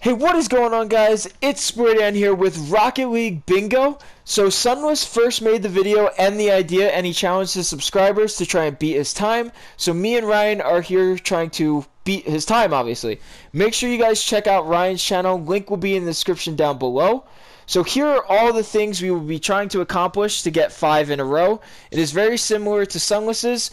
Hey, what is going on, guys? It's Squaredan here with Rocket League Bingo. So, Sunless first made the video and the idea, and he challenged his subscribers to try and beat his time. So, me and Ryan are here trying to beat his time, obviously. Make sure you guys check out Ryan's channel. Link will be in the description down below. So, here are all the things we will be trying to accomplish to get five in a row. It is very similar to Sunless's,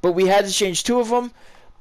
but we had to change two of them.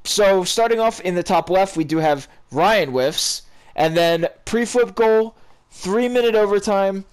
So, starting off in the top left, we do have Ryan whiffs. And then pre-flip goal, three minute overtime,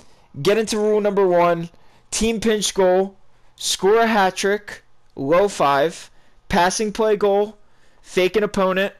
get into rule number one, team pinch goal, score a hat trick, low five, passing play goal, fake an opponent,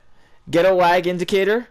get a lag indicator,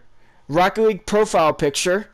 Rocket League profile picture,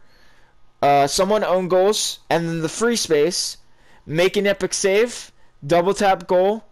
uh, someone own goals, and then the free space, make an epic save, double tap goal,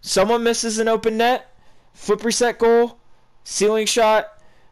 someone misses an open net, flip reset goal, ceiling shot,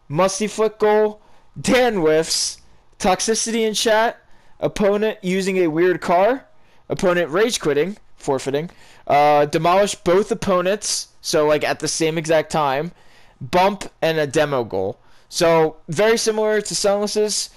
musty flick goal, Dan whiffs, toxicity in chat, opponent using a weird car, opponent rage quitting, forfeiting, uh, demolish both opponents, so like at the same exact time, bump, and a demo goal. So very similar to Sunless's,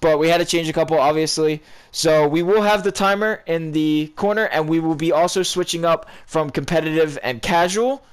but we had to change a couple, obviously. So we will have the timer in the corner, and we will be also switching up from competitive and casual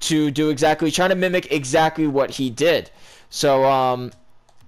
to do exactly, trying to mimic exactly what he did. So um,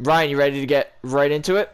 Ryan, you ready to get right into it?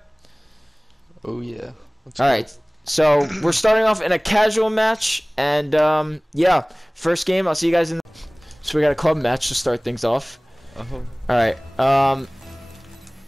Oh yeah. Let's All go. right. So we're starting off in a casual match, and um, yeah, first game. I'll see you guys in. The... So we got a club match to start things off. Uh -huh. All right. Um,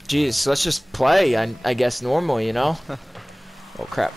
geez, let's just play. I, I guess normally, you know. oh crap.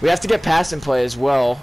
We have to get pass and play as well.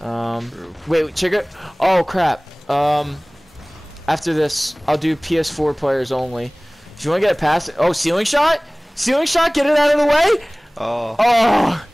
Um, wait, check it. Oh crap. Um. After this, I'll do PS4 players only. If you want to get it past, oh, ceiling shot, ceiling shot, get it out of the way. Oh. Oh,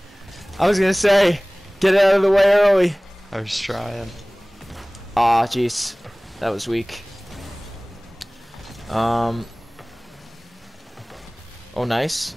I was gonna say, get it out of the way early. I was trying. Ah, oh, jeez, that was weak. Um. Oh, nice.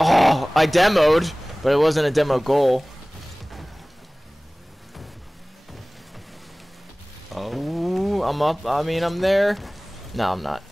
Oh, I demoed, but it wasn't a demo goal. Oh. I'm up. I mean, I'm there. No, I'm not.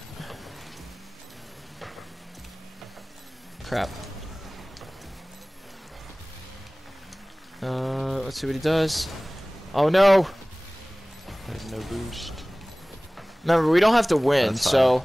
Crap. Uh, let's see what he does. Oh no! There's no boost. Remember, we don't have to win, so...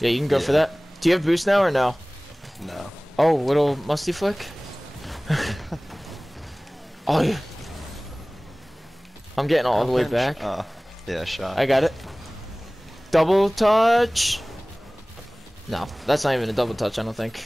Yeah, you can go yeah. for that. Do you have boost now or no? No. Oh, little musty flick? oh, yeah. I'm getting all the way back. Uh. Yeah, shot. I got it. Double touch. No, that's not even a double touch, I don't think.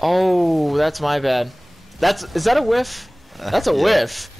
Oh, that's my bad. That's is that a whiff? That's a yeah. whiff.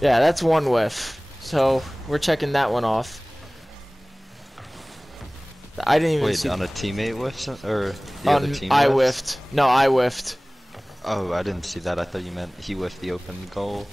Yeah, that's one whiff. So we're checking that one off. I didn't even Wait, see. on a teammate whiff or the um, other team? I whiffed. No, I whiffed. Oh, I didn't see that. I thought you meant he whiffed the open goal.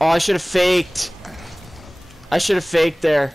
Oh, I should have faked. I should have faked there.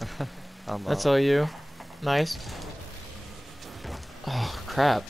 That's all you. Nice. Oh, crap.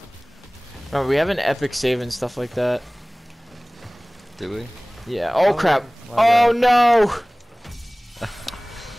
Remember, we have an epic save and stuff like that. Do we? Yeah. Oh, oh crap. Oh, no.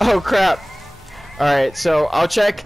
oh, crap. Alright, so I'll check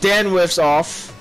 Dan whiffs off.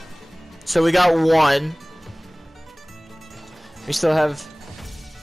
So we got one. We still have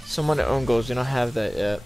someone to own goals. We don't have that yet.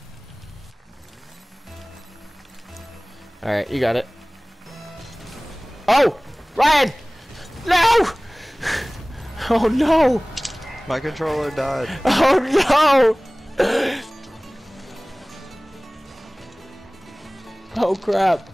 Alright, you got it. Oh! Ryan! No! Oh no! My controller died. Oh no! Oh crap.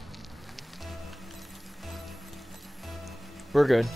We're good.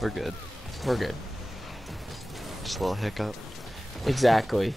We're good. We're good. Just a little hiccup. Exactly.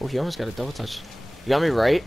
Oh, he almost got a double touch. You got me right?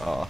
Oh.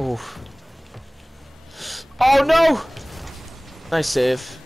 Oof. Oh no! Nice save.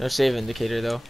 No save indicator though.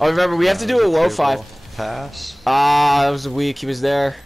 Oh, remember we have to do a low five. Pass. Ah, that was weak. He was there.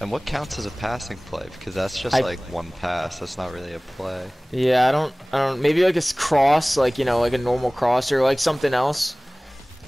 And what counts as a passing play? Because that's just I, like one pass. That's not really a play. Yeah, I don't, I don't. Maybe like a cross, like you know, like a normal cross or like something else.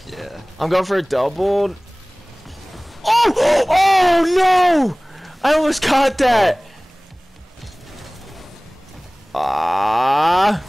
Yeah. I'm going for a double. Oh! Oh no! I almost caught that. Ah!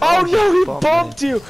Oh, Oh, no! he He bumped bumped you.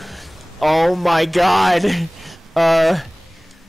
Oh my god. Uh,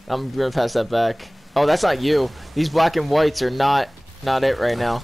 I'm gonna pass that back. Oh, that's not you. These black and whites are not not it right now.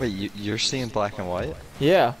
Wait, you, you're seeing black and white? Yeah.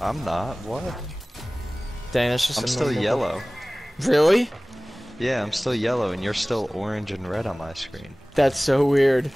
I'm not. What? Dang, that's just. I'm still normal- yellow. Really? Yeah, I'm still yellow, and you're still orange and red on my screen. That's so weird.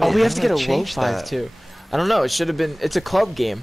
oh, we have to get a low five that? too. I don't know. It should have been. It's a club game.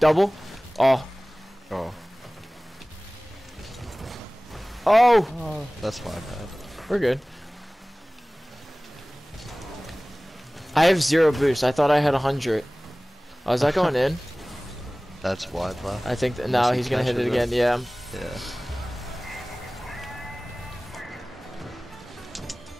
Double. Oh. Oh. Oh. Oh, that's my bad. We're good. I have zero boost. I thought I had a hundred. Oh, is that going in? That's wide left. I think that now he he's gonna hit it again. Yeah. Yeah.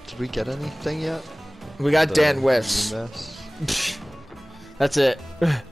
Did we get anything yet? We got The Dan whiffs. That's it.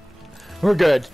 We're good.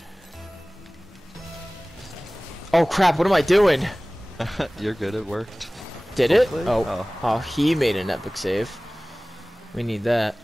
Oh crap! What am I doing? You're good. It worked. Did it? Oh. Oh. Oh, he made an epic save. We need that.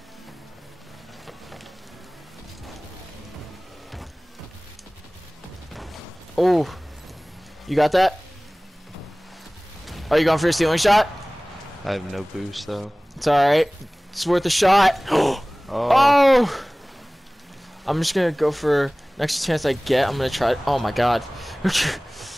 Oh. You got that? Are you going for a ceiling shot? I have no boost though. It's alright. It's worth a shot. Oh. Oh! I'm just gonna go for next chance I get. I'm gonna try. Oh my god.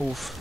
Oof.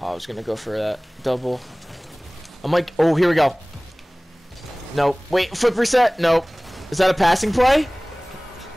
Oh, I was gonna go for that double. I'm like, oh, here we go. Nope. Wait, foot reset? Nope. Is that a passing play?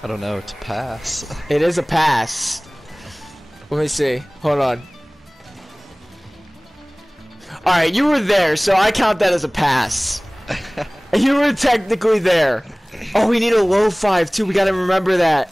I don't know. It's a pass. It is a pass. Let me see. Hold on. Alright, you were there, so I count that as a pass. you were technically there. Oh, we need a low five, too. We gotta remember that.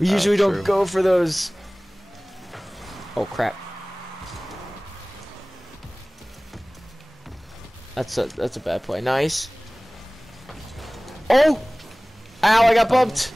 We Oh, usually don't go for those. Oh, crap. That's a, that's a bad play. Nice. Oh! Ow, I got bumped.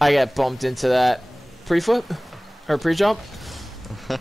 I got bumped into that pre-flip or pre-jump.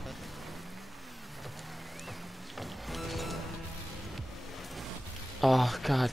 oh god.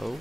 Oh.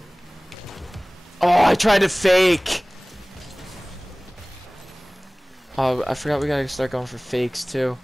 Oh, I tried to fake. Oh, I forgot we gotta start going for fakes too.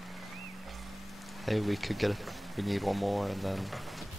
Hey, we could get. A, we need one more, and then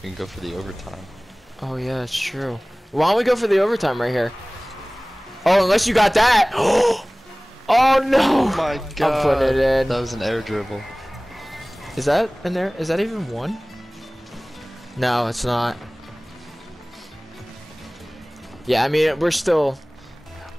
we can go for the overtime. Oh yeah, that's true. Why don't we go for the overtime right here? Oh, unless you got that. oh no! Oh my god! I'm putting it in. That was an air dribble. Is that in there? Is that even one? No, it's not. Yeah, I mean, we're still...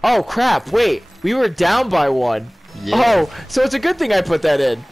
Oh, crap, wait. We were down by one. Yeah. Oh, so it's a good thing I put that in.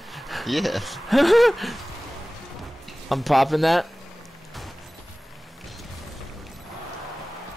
Yeah. I'm popping that.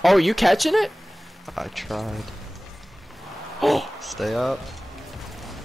Oh, you catching it? I tried. Stay up.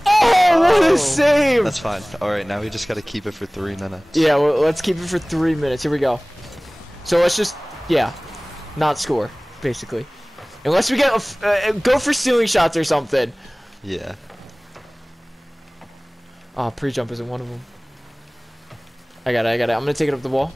Oh, what Oh. a save! That's fine. All right, now we just gotta keep it for three minutes. Yeah, well, let's keep it for three minutes. Here we go. So let's just, yeah, not score, basically. Unless we get, a f- uh, go for ceiling shots or something. Yeah. Oh, pre-jump isn't one of them. I got it, I got it. I'm gonna take it up the wall.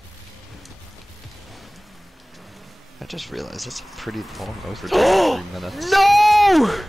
I just realized it's a pretty long three minutes. No!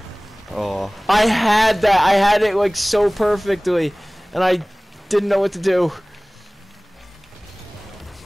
Oh. I had that. I had it like so perfectly, and I didn't know what to do.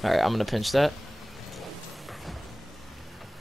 All right, I'm gonna pinch that.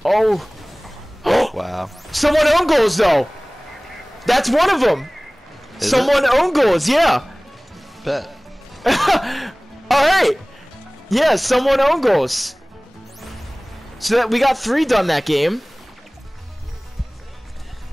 Oh, Wow. someone own goals though. That's one of them. Is it? someone own goals. Yeah. Bet. All right. Yeah, someone own goals. So that we got three done that game.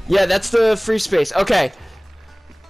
Yeah, that's the free space. Okay.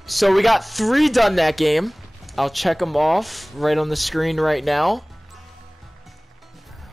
So we got three done that game. I'll check them off right on the screen right now.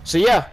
So yeah,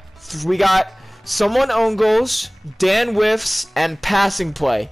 we got someone own goals, Dan whiffs, and passing play.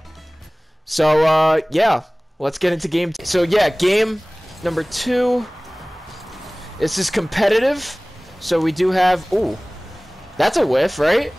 So uh, yeah, let's get into game. So yeah, game number two. This is competitive, so we do have. Ooh, That's a whiff, right?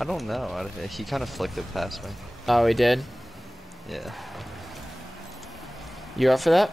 I don't know. I, he kind of flicked it past me. Oh, he did. Yeah. You up for that?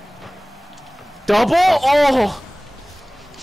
Double? Oh!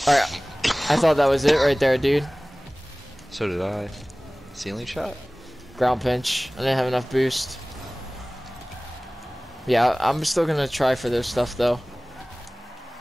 Alright. I thought that was it right there, dude. So did I. Ceiling shot? Ground pinch. I didn't have enough boost. Yeah, I'm still gonna try for this stuff though.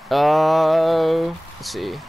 Uh, let's see.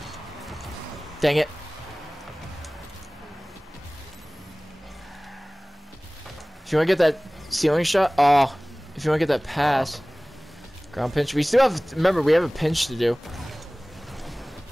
Dang it. If you want to get that ceiling shot, oh, if you want to get that pass, ground pinch. We still have, remember, we have a pinch to do.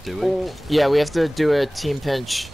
Do we? Yeah, we have to do a team pinch.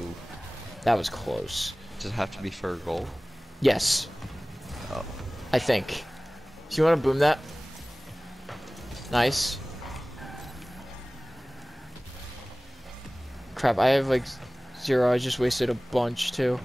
Ooh. That was close. Does it have to be for a goal? Yes. Oh. I think. Do you want to boom that? Nice. Crap, I have like zero. I just wasted a bunch too.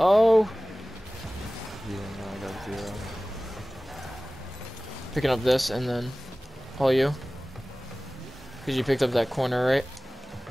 Oh, Yeah, no, I got zero. picking up this and then all you. Because you picked up that corner, right?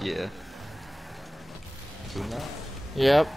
Yeah. Boom that? Yep.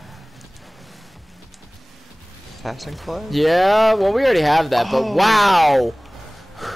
Passing play? Yeah, well, we already have that, but Oh. wow!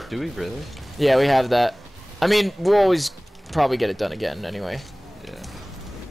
Do we really? Yeah, we have that. I mean, we'll always probably get it done again anyway. Yeah.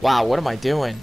Wow, what am I doing?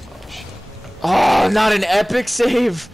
Oh shit. Oh, not an epic save!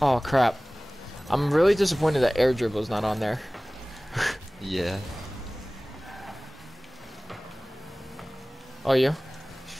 Oh, crap. I'm really disappointed that air dribble's not on there. Yeah. Oh, yeah?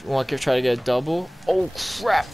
you? Want to try to get a double? Oh, crap!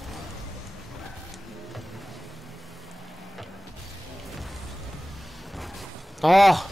Oh!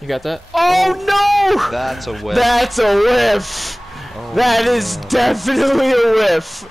You got that? Oh, oh no! That's a whip. That's a whiff! oh, That is no. definitely a whiff.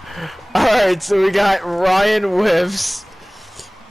Alright, so we got Ryan whiffs.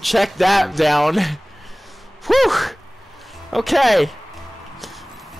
Check that hmm. down. Whew. Okay.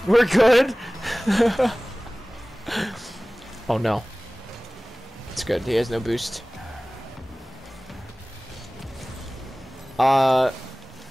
We're good. oh no. It's good. He has no boost. Uh,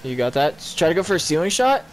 you got that? Just try to go for a ceiling shot.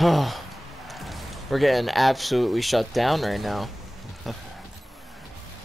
Oh, We're getting absolutely shut down right now.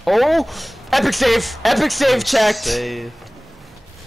oh! Epic save! Epic save checked! Save.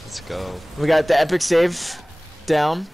Let's go. We got the epic save down.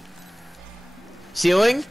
Ceiling?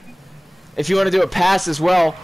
If you want to do a pass as well.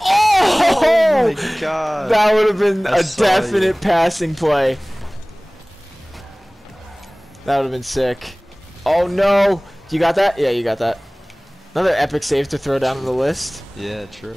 Oh! Oh my god. that would have been I a you. definite passing play. That would have been sick. Oh no! You got that? Yeah, you got that. Another epic save to throw down on the list. Yeah, true.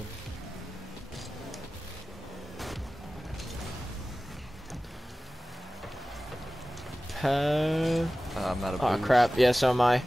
Uh, I'm out of oh boost. crap! Yeah, so am I.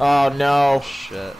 Oh no! Shit.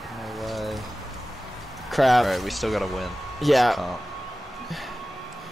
Crap. Alright, we still gotta win. Yeah. Oh.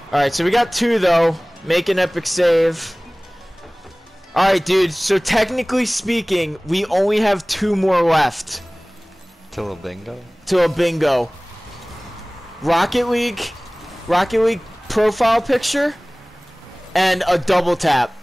Alright, so we got two though. Make an epic save. Alright, dude, so technically speaking, we only have two more left Till a bingo? to a bingo. Rocket League, Rocket League profile picture, and a double tap.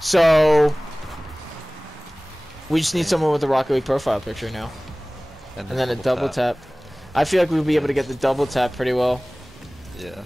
So, we just need someone with a Rocket League profile picture now. And then a double tap. I feel like we'll be able to get the double tap pretty well. Yeah.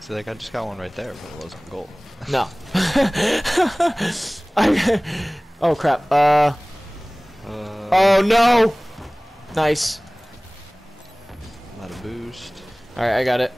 See, like, I just got one right there, but it wasn't gold. No. I, oh crap. Uh. Uh, Oh no. Nice. Not a boost. All right, I got it.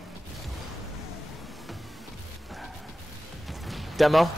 Demo.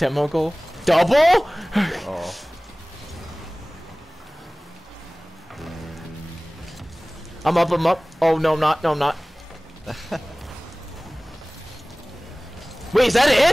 Demo goal. Double? Oh. I'm up. I'm up. Oh no, I'm not. No, I'm not. Wait, is that in?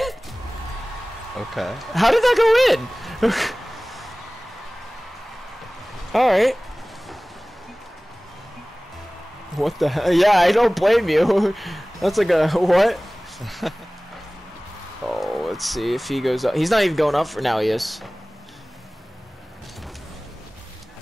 Okay. How did that go in? All right. What the hell? Yeah, I don't blame you. That's like a what? Let's see if he goes up. He's not even going up for now. He is.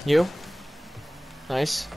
You? Nice.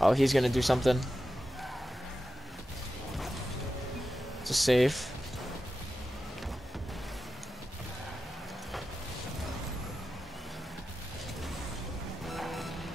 Oh, he's gonna do something. It's a save.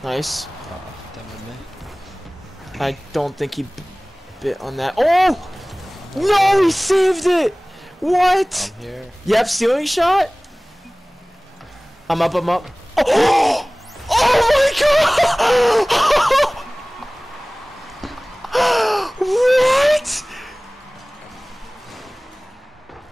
Nice. Oh, damn it. I don't think he bit on that. Oh! No, he saved it! What? I'm here. Yep, ceiling shot? I'm up, I'm up. Oh! Oh my god! what?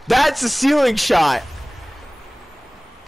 That's a ceiling shot.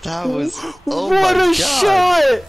That was. Oh what my a God. shot!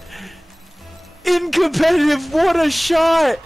In competitive, what a shot!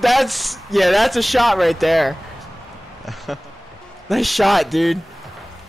That's yeah, that's a shot right there. nice shot, dude.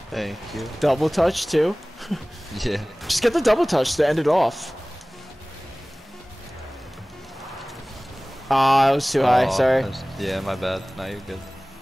Thank you. Double touch too. Yeah. Just get the double touch to end it off. Ah, I was too high. Oh, Sorry. that's- Yeah, my bad. Now you're good.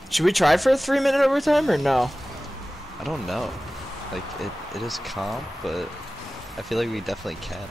Should we try for a three-minute overtime or no? I don't know. Like it, it is calm, but I feel like we definitely can.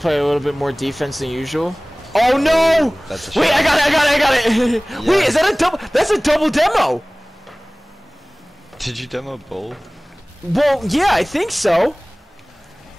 Play a little bit more defense than usual. Oh no! That's a Wait. I got it! I got it! I got it! Wait, is that a double? That's a double demo. Did you demo both? Well, yeah, I think so.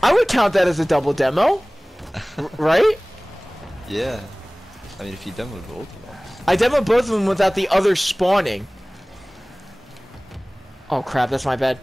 I would count that as a double demo, right? Yeah. I mean, if you demoed both of them. I demoed both of them without the other spawning. Oh crap, that's my bad.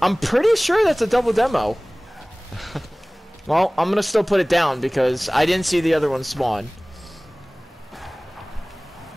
I'm pretty sure that's a double demo. well, I'm gonna still put it down because I didn't see the other one spawn.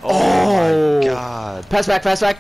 Oh, Oh. my god. Pass back, pass back.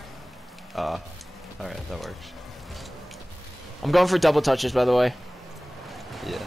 Uh, alright, that works. I'm going for double touches, by the way. Yeah.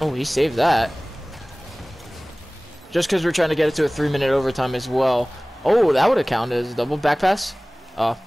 Oh, he saved that. Just because we're trying to get it to a three-minute overtime as well. Oh, that would have counted as a double back pass. Oh,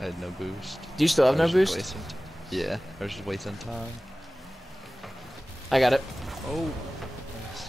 I had no boost. do you still have no boost? wasting yeah, I was just wasting time. I got it. Oh. Nice.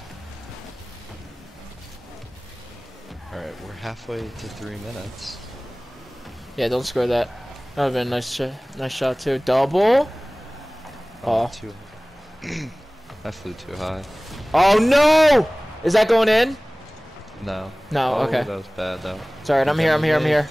Alright, we're halfway to three minutes. Yeah, don't score that. That would have been a nice, sh nice shot too. Double. Oh. Too I flew too high. Oh no! Is that going in? No. No. Oh, okay. That was bad though. Sorry, I'm here. I'm here. I'm here.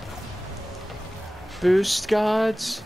Boost gods.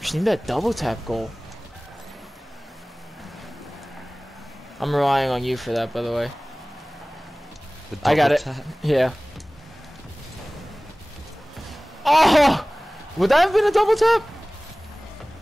Just need that double tap goal. I'm relying on you for that, by the way. I got it. tap? Yeah. Oh! Would that have been a double tap?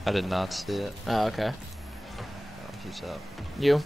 I did not see it. Oh, okay. Oh, he's up. You.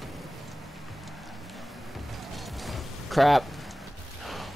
Crap.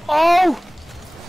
Oh!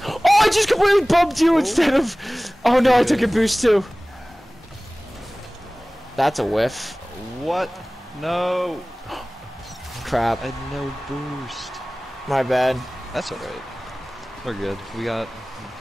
Oh, I just completely bumped you oh. instead of... Oh no, I took a boost too. That's a whiff. What? No! Crap. I had no boost. My bad. That's alright. We're good. We got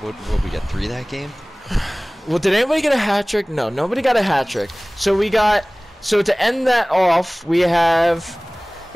what? What we got, Three that game? Well, did anybody get a hat trick? No, nobody got a hat trick. So we got... So to end that off, we have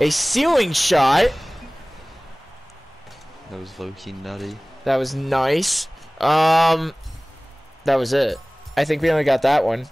a ceiling shot. That was low key nutty. That was nice. Um, that was it. I think we only got that one.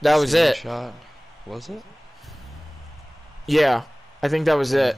That was Ceiling it. Shot. Was it? Yeah, I think that was it.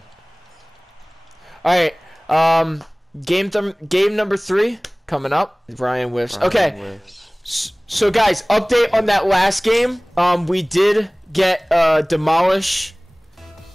All right. Um, game game number three coming up. Brian whiffs. Okay. whiffs. So guys, update on that last game. Um, we did get uh demolish,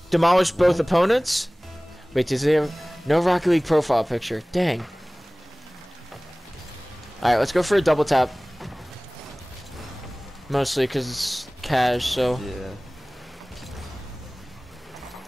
demolish both opponents. Wait, does he have no Rocket League profile picture? Dang. All right, let's go for a double tap. Mostly because it's cash, so Yeah.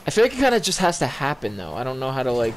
I feel like it kind of just has to happen though. I don't know how to like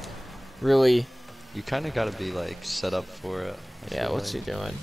really. You kind of got to be like set up for it. I Yeah, what's he doing?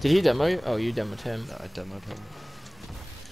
Did he demo you? Oh, you demoed him. No, I demoed him.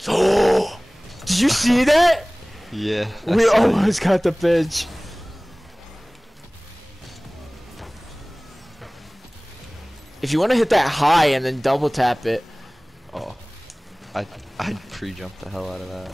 Oh! Did you see that? Yeah. We almost got the pitch. If you want to hit that high and then double tap it, Oh. I I'd pre-jump the hell out of that.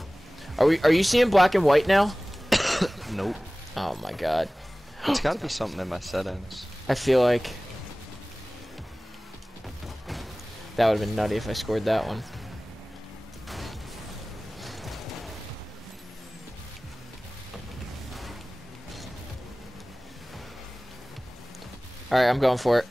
are we? Are you seeing black and white now? Nope. Oh my god. It's gotta be something in my settings. I feel like that would have been nutty if I scored that one. Alright, I'm going for it.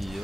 Yep.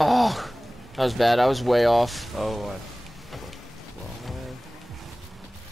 Oh, that was bad. I was way off. Oh, I... Wrong way.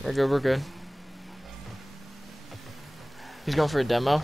We're good, we're good. He's going for a demo.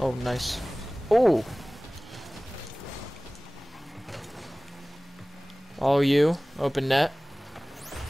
Oh, nice. Oh! All you. Open net.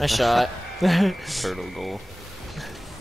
Nice shot. Turtle goal.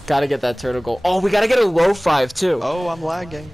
gotta get that turtle goal. Oh, we gotta get a low five, too. Oh, I'm lagging.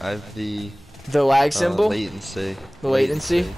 I have the The lag uh, symbol? latency. The latency?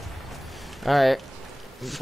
Alright.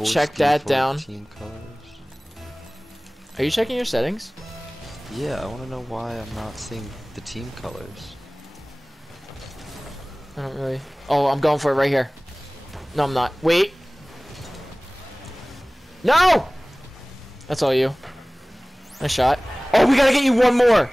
Check that down. Team colors. Are you checking your settings? Yeah, I want to know why I'm not seeing the team colors. I don't really. Oh, I'm going for it right here. No, I'm not. Wait. No! That's all you. Nice shot. Oh, we gotta get you one more.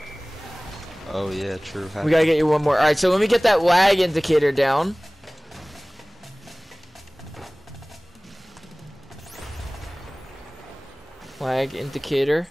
Oh yeah, true. We gotta get you one more. Alright, so let me get that lag indicator down. Lag indicator.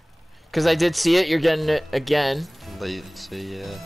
Because I did see it, you're getting it again. latency. Yeah.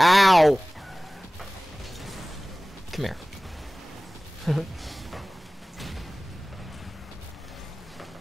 Ow! Come here.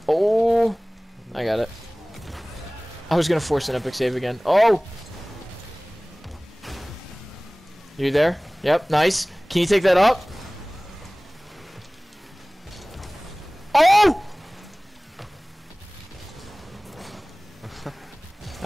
oh! I got it. I was gonna force an epic save again. Oh! You there? Yep, nice. Can you take that up?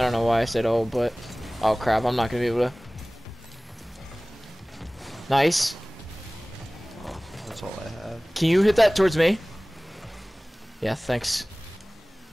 Don't know why I said oh, but... Oh crap, I'm not gonna be able to... Nice. Oh, that's all I have. Can you hit that towards me? Yeah, thanks.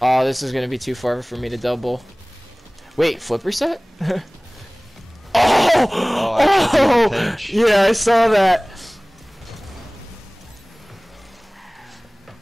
Oh, this is gonna be too far for me to double. Wait, flip reset? oh! Oh, I took you in Oh! Yeah, I saw that.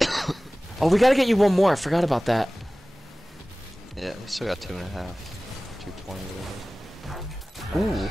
oh, we gotta get you one more. I forgot about that. Yeah, we still got two and a half. Two point whatever. Ooh.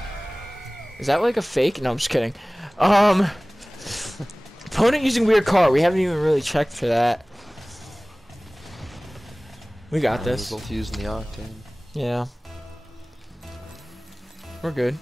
Is that like a fake? No, I'm just kidding. Um. Opponent using weird car. We haven't even really checked for that. We got Uh, this. We're both using the octane. Yeah. We're good.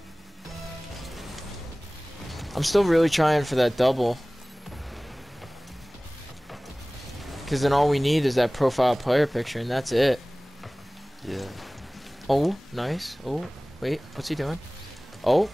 I'm still really trying for that double. Because then all we need is that profile player picture, and that's it. Yeah. Oh, nice. Oh, wait, what's he doing? Oh.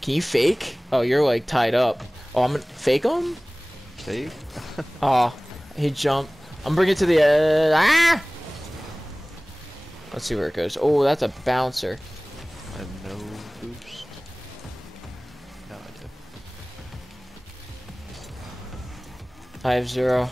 Can you fake? Oh, you're like tied up. Oh, I'm gonna fake him? Fake? Oh, he jumped. I'm bringing it to the uh, ah. Let's see where it goes. Oh, that's a bouncer. I have no boost. No, I do. I have zero.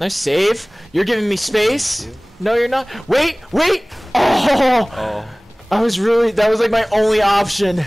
Nice save. You're giving me space. You. No, you're not. Wait, wait. Oh, Oh, I was really. That was like my only option.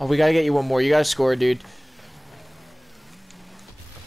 Oh, we gotta get you one more. You gotta score, dude.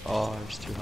oh, I was too high.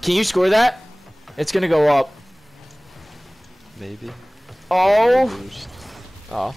Can you score that? It's gonna go up. Maybe. Oh. Oh.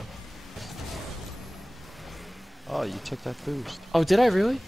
Oh, you took that boost. Oh, did I really?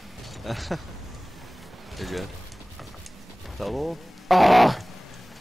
You're good. Double? Oh,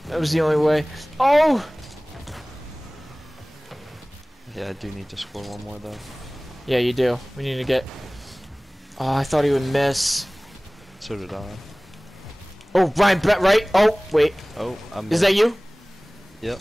that was the only way. Oh, Yeah, I do need to score one more though. yeah, you do. We need to get. Oh, I thought he would miss. So did I. Oh, Ryan, bet right. Oh, wait, Oh, I'm. is that you? Yep.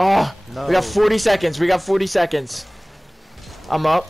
Oh, No. we got 40 seconds. We got 40 seconds. I'm up.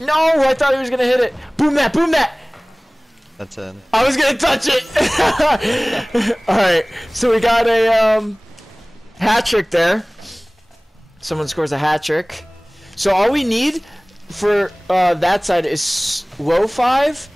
No, I thought he was gonna hit it. Boom that, boom that. That's in. I was gonna touch it. All right, so we got a um, hat trick there. Someone scores a hat trick. So all we need for uh, that side is low five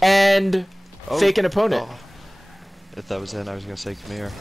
and Oh, fake an opponent. oh. If that was in, I was gonna say come here.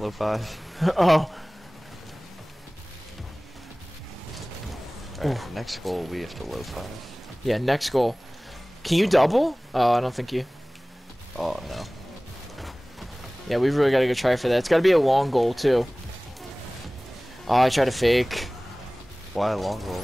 Low five. oh. Alright, next goal we have to low five. Yeah, next goal. Can you double? Oh, I don't think you. Oh no. Yeah, we've really got to go try for that. It's got to be a long goal, too. Oh, I try to fake. Why a long goal?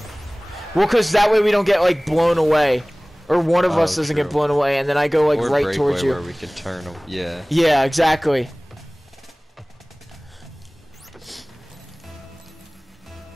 Well, because that way we don't get, like, blown away. Or one of Oh, us doesn't get blown away, and then I go, like, or right towards you. where we can turn. Yeah. Yeah, exactly.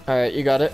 Alright, you got it.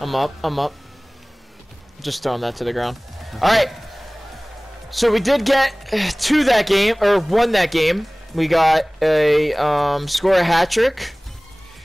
I'm up, I'm up. Just throwing that to the ground. Alright. So we did get to that game, or won that game. We got a um, score a hat trick.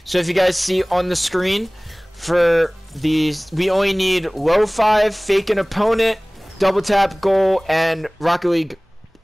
So if you guys see on the screen, for these, we only need low five, fake an opponent, double tap goal, and Rocket League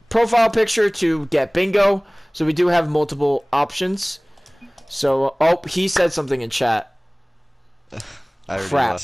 profile picture to get bingo. So we do have multiple options. So, oh, he said something in chat. I Crap.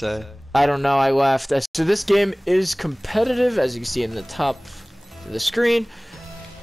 I don't know, I left. Uh, So this game is competitive, as you can see in the top of the screen.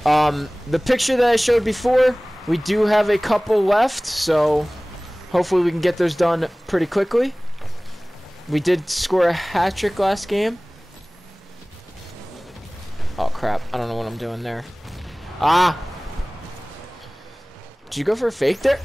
Um, the picture that I showed before, we do have a couple left, so hopefully we can get those done pretty quickly. We did score a hat trick last game. Oh crap, I don't know what I'm doing there. Ah! Did you go for a fake there?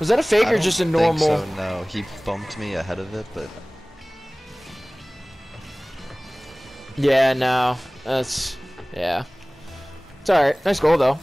Was that a fake or just a think normal? So, no, he bumped me ahead of it, but Yeah, no. That's yeah. It's alright. Nice goal though.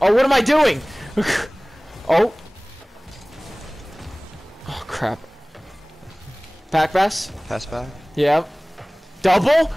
Oh, what am I doing? oh. Oh crap. Pack pass? pass back. Yeah. Double?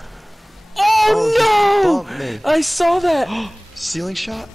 Oh, Oh, no! I saw that. Ceiling shot.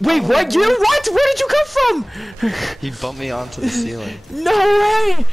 Wait, what? You what? Where did you come from? He bumped me onto the ceiling. no way!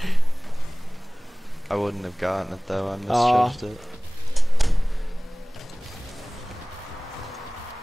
I wouldn't have gotten it though. I misjudged it.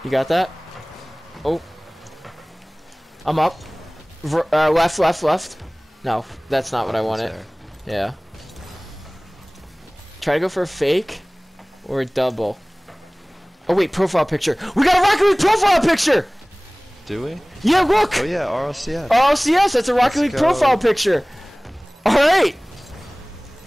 You got that? Oh. I'm up. R uh, left, left, left. No, that's not what I wanted. there. Yeah. Try to go for a fake or a double. Oh wait, profile picture. We got a Rocket League profile picture. Do we? Yeah, look. Oh yeah, RLCS. Yes, that's a Rocket Let's League go. profile picture. All right.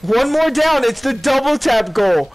One more down. It's the double tap goal.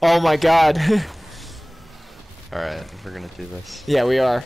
Oh my god. All right, we're gonna do this. yeah, we are.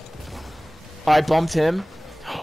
I bumped him.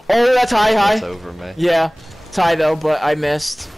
Oh, that's high, high. It's over me. Yeah, tie though, but I missed.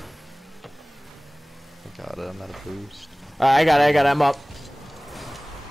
I got it. I'm at a boost. I got it, I got it, I'm up.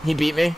He beat me.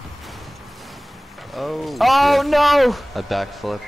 Oh. Oh no! I backflipped.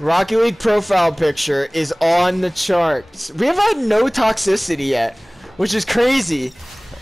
Rocket League profile picture is on the charts. We have had no toxicity yet, which is crazy.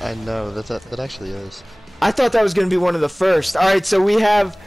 I know that that, that actually is. I thought that was going to be one of the first. All right, so we have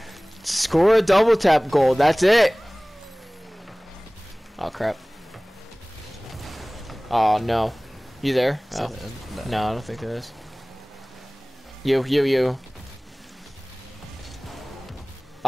score a double tap goal. That's it. Oh crap. Oh no. You there? Is Oh. in? No, I don't think there is. You, you, you.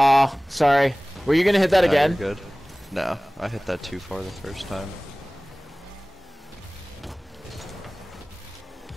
Ah, sorry. Were you gonna hit that No, again? good. No, I hit that too far the first time.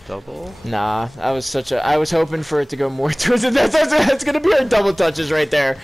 Double. Nah, I was such a. I was hoping for it to go more towards it. That's, that's, that's gonna be our double touches right there.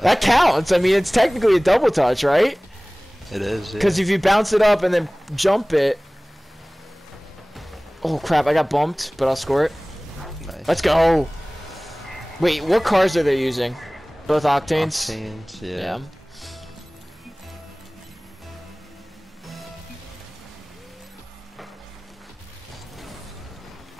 That counts. I mean, it's technically a double touch, right? It is. Yeah. Because if you bounce it up and then jump it. Oh crap! I got bumped, but I'll score it. nice. Let's go. Wait, what cars are they using? Both octanes. Octanes, yeah. Yeah.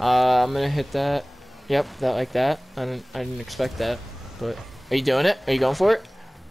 Uh, I'm gonna hit that. Yep, that like that. I didn't, I didn't expect that, but are you doing it? Are you going for it?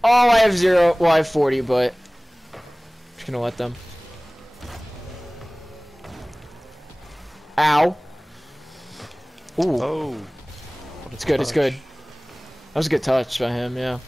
Oh, I have zero. Well, I have 40, but I'm just gonna let them. Ow. Ooh, Oh. it's good. It's good. That was a good touch by him. Yeah.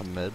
A mid.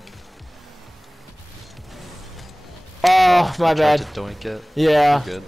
Oh, my Tried bad. to doink it. Yeah. Good.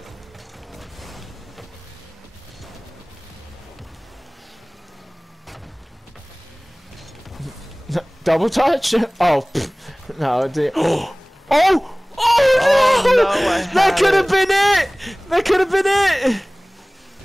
Double touch? Oh, no. It didn't. Oh, oh, oh Oh, Oh, no! no, that could have been it! That could have been it!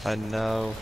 I know.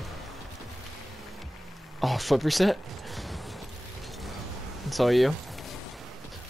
Oh, flip reset. It's all you.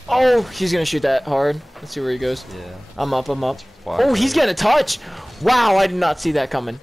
Oh, he's gonna shoot that hard. Let's see where he goes. Yeah. I'm up, I'm up. Oh, he's gonna touch! Wow, I did not see that coming.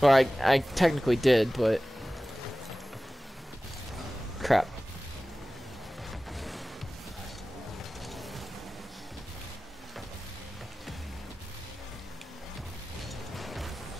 Or I, I technically did, but... Crap.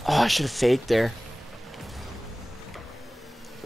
Oh, I should have faked there.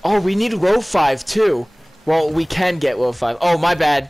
Oh, we need low five too. Well, we can get low five. Oh, my bad.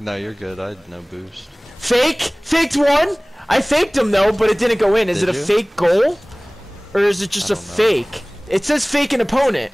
No, you're good. I had no boost. Fake? Faked one? I faked him though, but it didn't go in. Is Did it a you? fake goal? Or is it just a know. fake? It says fake an opponent.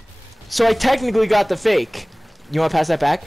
So I technically got the fake. You want to pass that back?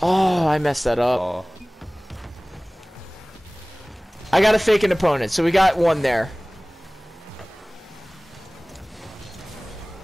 Oh, I messed that up. Oh, I got a fake an opponent, so we got one there.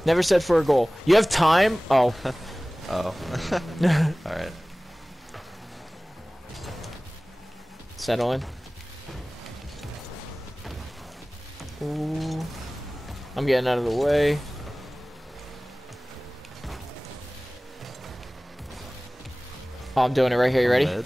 Never said for a goal. You have time? Oh. oh. All right. Settle in. Ooh. I'm getting out of the way. Oh, I'm doing it right here. You ready? Mid.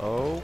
Oh.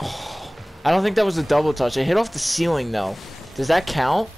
I don't think that was a double touch. It hit off the ceiling though. Does that count?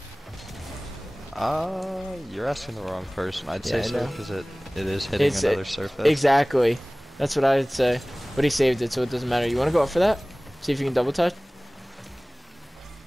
Uh, you're asking the wrong person. I'd Yeah, say so because it it is hitting It's- another it- surface. Exactly. That's what I would say. But he saved it, so it doesn't matter. You want to go up for that? See if you can double touch.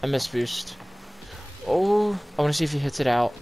I missed boost. Oh, I want to see if he hits it out.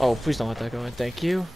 Oh, please don't let that go in. Thank you.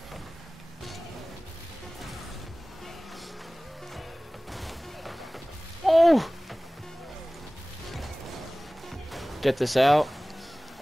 Get this out.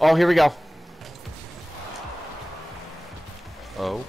Oh, here we go. Oh.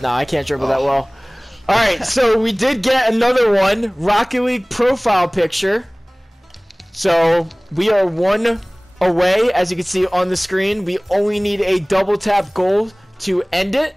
No, I can't dribble that Oh. well. Alright, so we did get another one. Rocket League profile picture. So we are one away, as you can see on the screen. We only need a double tap goal to end it.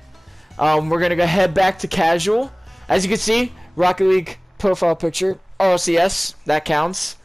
Um, we're gonna go head back to casual. As you can see, Rocket League profile picture. RLCS, that counts.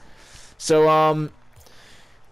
So um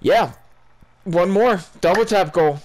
yeah. One more. Double tap goal.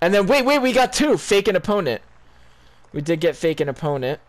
And then wait, wait, we got two. Fake an opponent. We did get fake an opponent.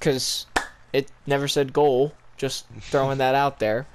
Cause it never said goal. Just throwing that out there.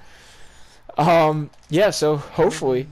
Um yeah, so hopefully.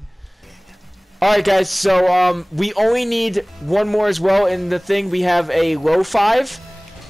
Alright guys, so um we only need one more as well in the thing. We have a low five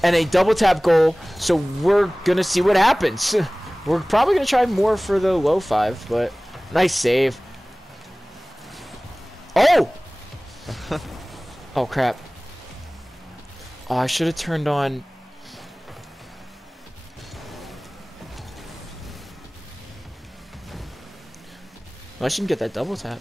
and a double tap goal, so we're gonna see what happens. We're probably gonna try more for the low five, but nice save. Oh! oh crap. Oh, I should have turned on. I shouldn't get that double tap.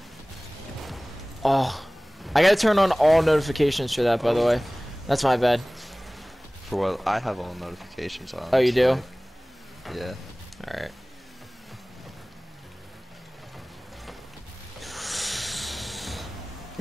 Oh, I gotta turn on all notifications for that, by the way. That's my bad. For what? I have all notifications on. Oh, you do? so- Yeah. Alright.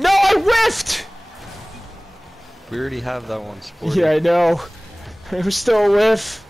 No, I whiffed! We already have that one sported. Yeah, I know. It was still a whiff.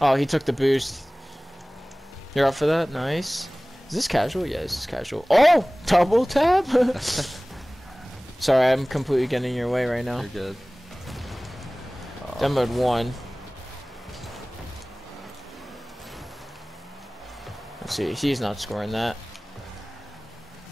Oh, he took the boost. You're up for that? Nice. Is this casual? Yeah, this is casual. Oh! Double tap? Sorry, I'm completely getting in your way right now. You're good. Oh, Dem mode 1. Let's see, he's not scoring that.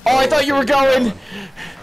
Oh, I oh, thought you were going!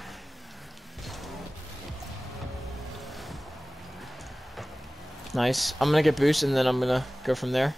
Nice. I'm gonna get boost and then I'm gonna go from there.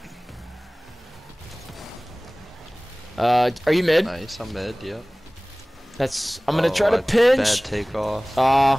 Uh, are you mid? Nice, I'm mid, yep. That's. I'm gonna Oh, try to I- pinch. Bad takeoff. Uh.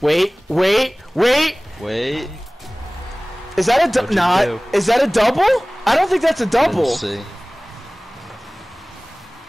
Wait, wait, wait! Wait. Is that a du- not? do? Is that a double? I don't think that's a double. Let's see.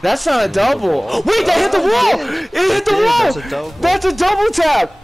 That's not a double. Wait, that hit the Oh, wall! It hit the wall! that's a double. That's a double tap!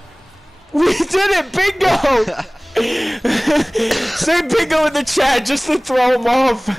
We did it! Bingo! Say bingo in the chat just to throw him off.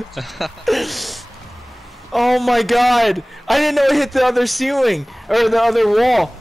oh my god! I didn't know it hit the other ceiling or the other wall.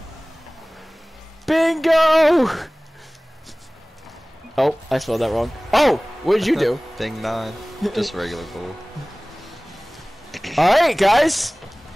Bingo! Oh, I spelled that wrong. Oh, what did you do? Bing nine. Just regular goal. Alright, guys.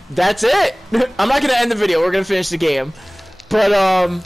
That's it. I'm not gonna end the video. We're gonna finish the game. But, um...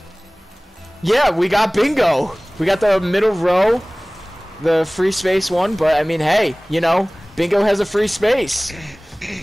Yeah, we got bingo. We got the middle row. The free space one. But, I mean, hey, you know, bingo has a free space.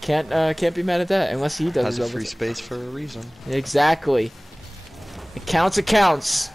Can't, uh, can't be mad at that. Unless he does Has a free space for a reason. Exactly. It counts, it counts.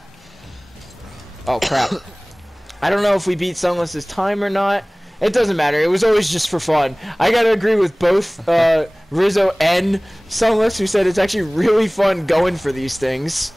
Oh, crap. I don't know if we beat Sunless's time or not. It doesn't matter. It was always just for fun. I gotta agree with both uh, Rizzo and Sunless, who said it's actually really fun going for these things.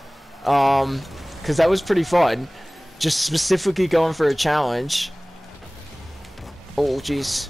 Um, because that was pretty fun. Just specifically going for a challenge. Oh, jeez.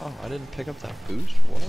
Oh, I didn't pick up that boost? What?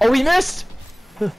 Oh, he missed! oh,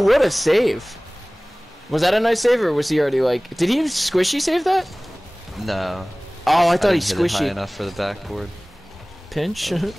what a save. Was that a nice save, or was he already like... Did he squishy save that? No. Oh, I thought he it high squishy. enough for the backboard. Pinch. Oh.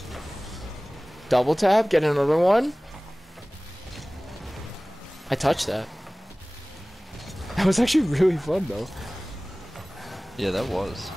Double tap, get another one. I touched that. That was actually really fun, though. Yeah, that was.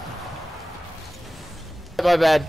My bad.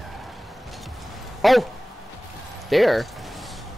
Oh! There.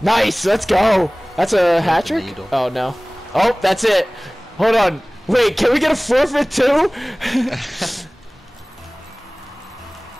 Nice, let's go! That's a hat trick? Oh, no. Oh, that's it. Hold on. Wait, can we get a forfeit, too?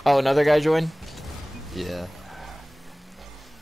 oh, another guy joined? Yeah.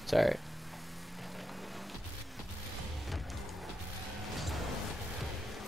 Sorry.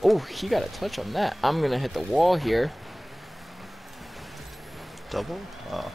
Oh, he got a touch on that. I'm gonna hit the wall here. Double? Oh.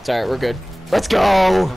It's alright, we're good. Let's go!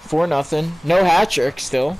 Four nothing. No hat trick still.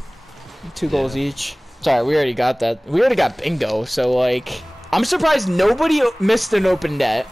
Two goals Yeah. each. Sorry, we already got that. We already got bingo, so like I'm surprised nobody missed an open net.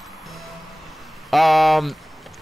Um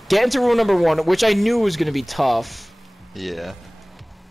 get into rule number one, which I knew was gonna be tough. Yeah.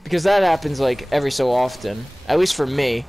Because that happens like every so often. At least for me.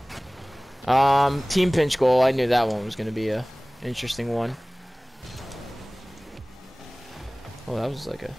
Um team pinch goal, I knew that one was gonna be a interesting one. Oh, that was like a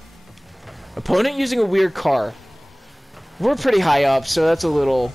opponent using a weird car. We're pretty high up, so that's a little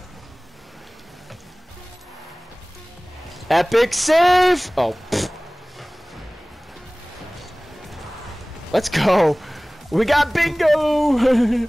epic save. Oh, pfft. let's go. We got bingo.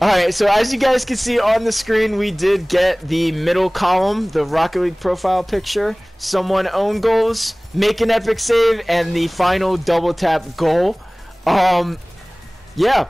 Alright, so as you guys can see on the screen, we did get the middle column, the Rocket League profile picture, someone own goals, make an epic save, and the final double tap goal. Um, yeah.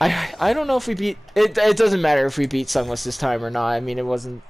I I don't know if we beat it. It doesn't matter if we beat Sunless this time or not. I mean, it wasn't.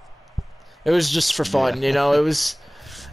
It was just for fun, Yeah. you know. It was.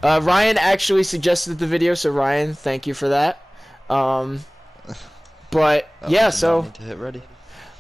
Uh, Ryan actually suggested the video, so Ryan, thank you for that. Um, but Oh, yeah, so. hit ready.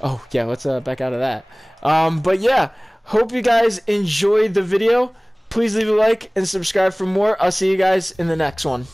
Oh yeah, let's uh, back out of that. Um, but yeah, hope you guys enjoyed the video. Please leave a like and subscribe for more. I'll see you guys in the next one.